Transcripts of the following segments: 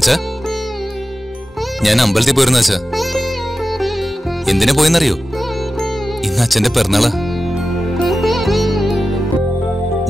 അച്ഛാ. ഞാൻ അമ്പലത്തിൽ പോയിരുന്നു അച്ഛാ. എന്തിനാ പോയെന്നറിയോ? ഇന്ന് അച്ഛന്റെ പിറന്നാളാ.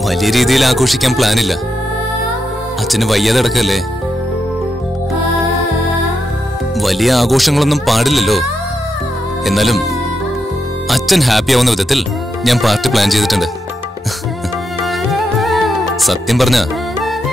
വലിയ രീതിയിൽ ആഘോഷിക്കാൻ പ്ലാനില്ല. അച്ഛന് വയ്യാതെ കിടക്കല്ലേ? വലിയ ആഘോഷങ്ങളൊന്നും പാടില്ലല്ലോ. എന്നാലും അച്ഛൻ ഹാപ്പി ആവുന്ന വിധത്തിൽ ഞാൻ പാർട്ടി പ്ലാൻ ചെയ്തിട്ടുണ്ട്. സത്യം പറഞ്ഞ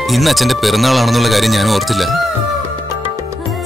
ഇന്ന് അച്ഛന്റെ പിറന്നാളാണെന്നുള്ള കാര്യം ഞാൻ ഓർത്തില്ല.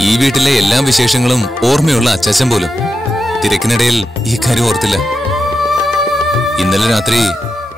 ഈ വീട്ടിലെ എല്ലാ വിശേഷങ്ങളും ഓർമ്മയുള്ള അച്ചാച്ചൻ പോലും. തിരക്കിനിടയിൽ ഈ കാര്യം ഓർത്തില്ല. ഇന്നലെ രാത്രി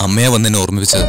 അമ്മയെ വന്നെന്നെ ഓർമ്മിപ്പിച്ചത്.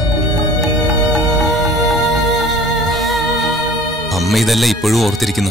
അമ്മ ഇതെല്ലാം ഇപ്പോഴും ഓർത്തിരിക്കുന്നു.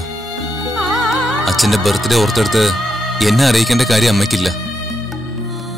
അച്ഛന്റെ ബർത്ത്ഡേ ഓർത്തെടുത്ത് എന്നെ അറിയിക്കേണ്ട കാര്യം അമ്മയ്ക്കില്ല.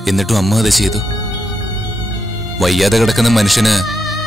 എന്നിട്ടും അമ്മ അത് ചെയ്തു. വയ്യാതെ കിടക്കുന്ന മനുഷ്യന്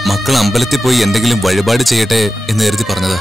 മക്കൾ അമ്പലത്തിൽ പോയി എന്തെങ്കിലും വഴിപാട് ചെയ്യട്ടെ എന്ന് കരുതി പറഞ്ഞതാ.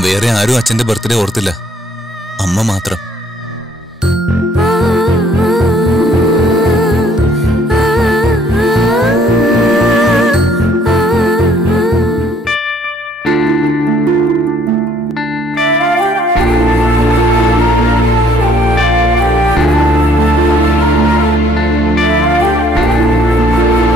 വേറെ ആരും അച്ഛന്റെ ബർത്ത്ഡേ ഓർത്തില്ല. അമ്മ മാത്രം.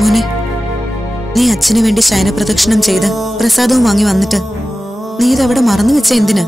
മോനെ നീ അച്ഛനു വേണ്ടി ശയനപ്രദക്ഷിണം ചെയ്ത് പ്രസാദവും വാങ്ങി വന്നിട്ട് നീ ഇതവിടെ മറന്നു വെച്ച എന്തിന്?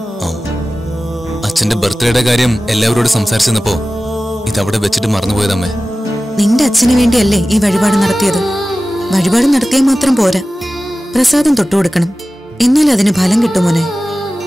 അച്ഛന്റെ ബർത്ത്ഡേയുടെ കാര്യം എല്ലാവരോടും സംസാരിച്ചപ്പോ ഇതവിടെ വെച്ചിട്ട് മറന്നുപോയതമ്മേ. നിന്റെ അച്ഛനു വേണ്ടിയല്ലേ ഈ വഴിപാട് നടത്തിയത്? വഴിപാട് നടത്തിയാൽ മാത്രം പോരാ. പ്രസാദം തൊട്ടുകൊടുക്കണം. എന്നാൽ അതിന് ഫലം കിട്ടുമോനെ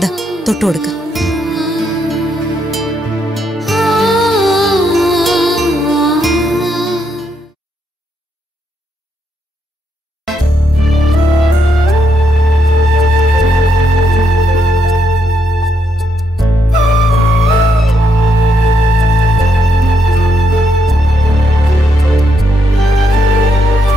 ദാ തൊട്ടുകൊടുക്ക.